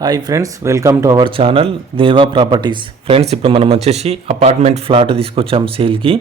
Hi friends welcome to our channel Deva properties friends ఇప్పుడు మనం వచ్చేసి అపార్ట్మెంట్ ఫ్లాట్ తీసుకొచ్చాం సేల్కి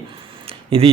ఇది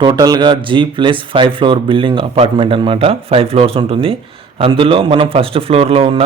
టోటల్గా G plus five floor building apartment అనమాట ఫైవ్ ఫ్లోర్స్ ఉంటుంది. అందులో మనం ఫస్ట్ ఫ్లోర్లో ఉన్న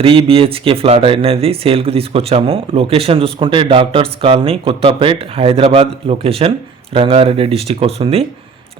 త్రీ బిహెచ్కే ఫ్లాట్ అనేది సేల్కి తీసుకొచ్చాము. లొకేషన్ చూసుకుంటే doctors colony Kothapet Hyderabad location Rangareddy district వస్తుంది.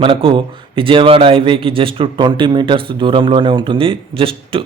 మనకు విజయవాడ హైవేకి జస్ట్ ట్వంటీ మీటర్స్ దూరంలోనే ఉంటుంది. జస్ట్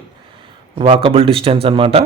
వాకబుల్ డిస్టెన్స్ అనమాట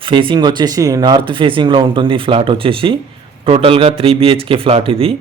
ఫేసింగ్ వచ్చేసి నార్త్ ఫేసింగ్లో ఉంటుంది ఫ్లాట్ వచ్చేసి. టోటల్గా త్రీ బిహెచ్కే ఫ్లాట్ ఇది.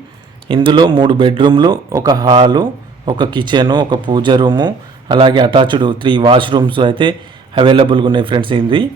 ఇందులో మూడు బెడ్రూమ్లు ఒక హాలు ఒక కిచెను ఒక పూజ రూము అలాగే అటాచ్డ్ త్రీ వాష్రూమ్స్ అయితే అవైలబుల్గా ఉన్నాయి ఫ్రెండ్స్ ఇది.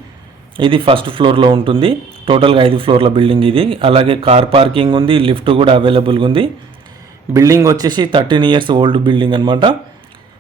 ఇది ఫస్ట్ ఫ్లోర్లో ఉంటుంది. టోటల్గా ఐదు ఫ్లోర్ల బిల్డింగ్ ఇది. అలాగే కార్ పార్కింగ్ ఉంది లిఫ్ట్ కూడా అవైలబుల్గా ఉంది. బిల్డింగ్ వచ్చేసి థర్టీన్ ఇయర్స్ ఓల్డ్ బిల్డింగ్ అనమాట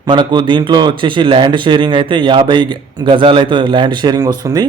మనకు దీంట్లో వచ్చేసి ల్యాండ్ షేరింగ్ అయితే యాభై గజాలు అయితే ల్యాండ్ షేరింగ్ వస్తుంది.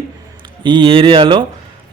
ఈ ఏరియాలో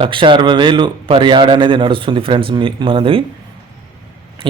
లక్ష అరవై వేలు పర్ యార్డ్ అనేది నడుస్తుంది ఫ్రెండ్స్ మీ మనది.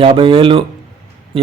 యాభై వేలు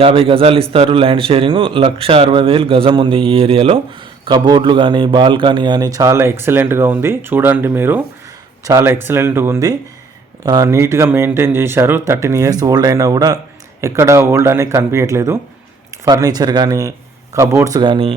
యాభై గజాలు ఇస్తారు ల్యాండ్ షేరింగ్ లక్ష అరవై వేలు గజం ఉంది ఈ ఏరియాలో. కబోర్డ్లు కానీ బాల్కనీ కానీ చాలా ఎక్సలెంట్గా ఉంది. చూడండి మీరు చాలా ఎక్సలెంట్గా ఉంది. నీట్గా మెయింటైన్ చేశారు. థర్టీన్ ఇయర్స్ ఓల్డ్ అయినా కూడా ఎక్కడ ఓల్డ్ అనేది కనిపించట్లేదు. ఫర్నిచర్ కానీ కబోర్డ్స్ కానీ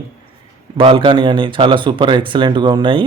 బాల్కనీ కానీ చాలా సూపర్ ఎక్సలెంట్గా ఉన్నాయి.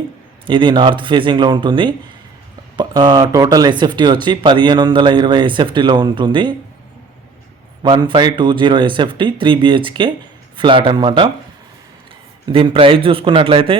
ఇది నార్త్ ఫేసింగ్లో ఉంటుంది. టోటల్ ఎస్ఎఫ్టీ వచ్చి పదిహేను వందల ఇరవై ఎస్ఎఫ్టీలో ఉంటుంది. One five two zero SFT three BHK flat అనమాట దీని ప్రైస్ చూసుకున్నట్లయితే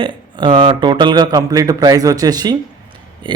టోటల్గా కంప్లీట్ ప్రైస్ వచ్చేసి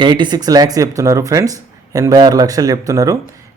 ఎయిటీ సిక్స్ ల్యాక్స్ చెప్తున్నారు ఫ్రెండ్స్. ఎనభై ఆరు లక్షలు చెప్తున్నారు.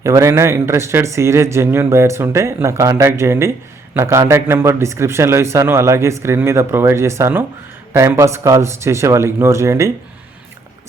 ఎవరైనా ఇంట్రెస్టెడ్ సీరియస్ జెన్యున్ బయర్స్ ఉంటే నా కాంటాక్ట్ చేయండి. నా కాంటాక్ట్ నెంబర్ డిస్క్రిప్షన్లో ఇస్తాను అలాగే స్క్రీన్ మీద ప్రొవైడ్ చేస్తాను. టైంపాస్ కాల్స్ చేసే వాళ్ళు ఇగ్నోర్ చేయండి.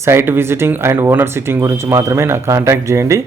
Site visiting and owner sitting గురించి మాత్రమే నా కాంటాక్ట్ చేయండి.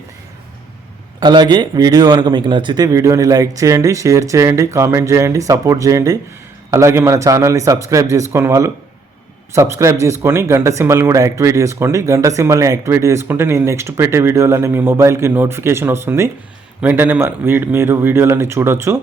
అలాగే వీడియో కనుక మీకు నచ్చితే వీడియోని లైక్ చేయండి షేర్ చేయండి కామెంట్ చేయండి సపోర్ట్ చేయండి. అలాగే మన ఛానల్ని సబ్స్క్రైబ్ చేసుకొని వాళ్ళు సబ్స్క్రైబ్ చేసుకొని గంట సింబల్ని కూడా యాక్టివేట్ చేసుకోండి. గంట సింబల్ని యాక్టివేట్ చేసుకుంటే నేను నెక్స్ట్ పెట్టే వీడియోలన్నీ మీ మొబైల్కి నోటిఫికేషన్ వస్తుంది. వెంటనే మీరు వీడియోలన్నీ చూడొచ్చు.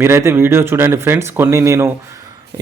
మీరైతే వీడియో చూడండి ఫ్రెండ్స్. కొన్ని నేను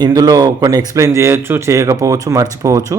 ఇందులో కొన్ని ఎక్స్ప్లెయిన్ చేయొచ్చు చేయకపోవచ్చు మర్చిపోవచ్చు.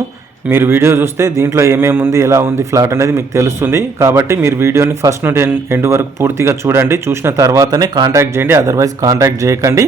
మీరు వీడియో చూస్తే దీంట్లో ఏమేమి ఉంది ఎలా ఉంది ఫ్లాట్ అనేది మీకు తెలుస్తుంది. కాబట్టి మీరు వీడియోని ఫస్ట్ నుండి ఎండ్ వరకు పూర్తిగా చూడండి. చూసిన తర్వాతనే కాంటాక్ట్ చేయండి. అదర్వైజ్ కాంటాక్ట్ చేయకండి.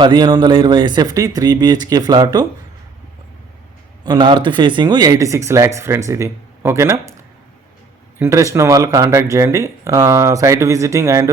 పదిహేను వందల ఇరవై SFT three BHK flat north facing eighty six lakhs friends ఇది. ఓకేనా ఇంట్రెస్ట్ ఉన్న వాళ్ళు కాంటాక్ట్ చేయండి. Site visiting and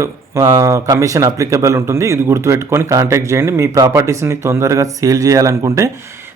commission applicable ఉంటుంది. ఇది గుర్తుపెట్టుకొని కాంటాక్ట్ చేయండి. మీ ప్రాపర్టీస్ని తొందరగా సేల్ చేయాలనుకుంటే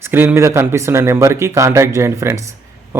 స్క్రీన్ మీద కనిపిస్తున్న నెంబర్కి కాంటాక్ట్ చేయండి ఫ్రెండ్స్.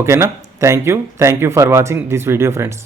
ఓకేనా? Thank you. Thank you for watching this video friends.